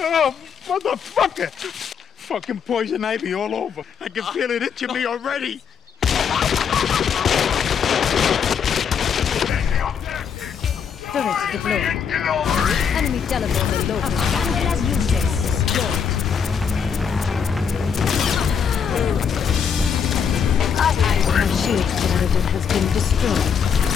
Oh, motherfucker! Fucking poison ivy all over. I can ah. feel it itching me already. Turret deployed. Enemy teleporter located. Unit destroyed. Our shield generator has been destroyed.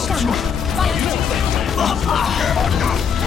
上吗？发射！啊啊！